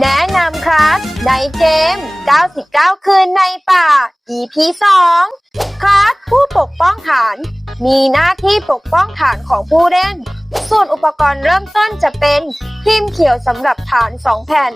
แนะนำครับในเกม 99 คืนในป่า EP 2คลาสผู้ปกป้องฐาน มีหน้าที่ปกป้องฐานของผู้เล่น ส่วนอุปกรณ์เริ่มต้นจะเป็นพิมพ์เขียวสำหรับฐาน 2 แผ่น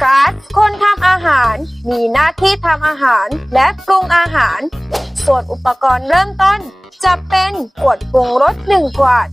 คลาสคนทำอาหาร มีหน้าที่ทำอาหารและปรุงอาหาร ส่วนอุปกรณ์เริ่มต้น จะเป็นขวดปรุงรสหนึ่งขวด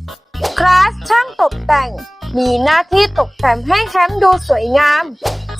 คลาสช่างตกแต่ง มีหน้าที่ตกแต่งให้แคมป์ดูสวยงาม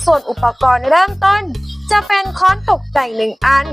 ส่วนอุปกรณ์เริ่มต้น จะเป็นค้อนตกแต่งหนึ่งอัน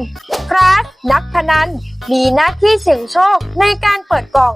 คลาสนักพนัน มีหน้าที่เสี่ยงโชคในการเปิดกล่อง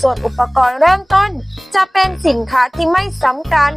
ส่วนอุปกรณ์เริ่มต้น จะเป็นสินค้าที่ไม่ซ้ำกัน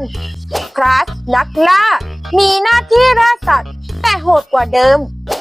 คลาสนักล่า มีหน้าที่ล่าสัตว์ แต่โหดกว่าเดิม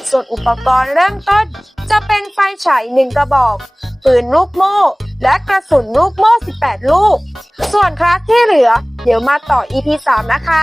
ส่วนอุปกรณ์เริ่มต้น จะเป็นไฟฉายหนึ่งกระบอก ปืนลูกโม่ และกระสุนลูกโม่ 18 ลูก ส่วนคลาสที่เหลือ เดี๋ยวมาต่อ EP 3 นะคะ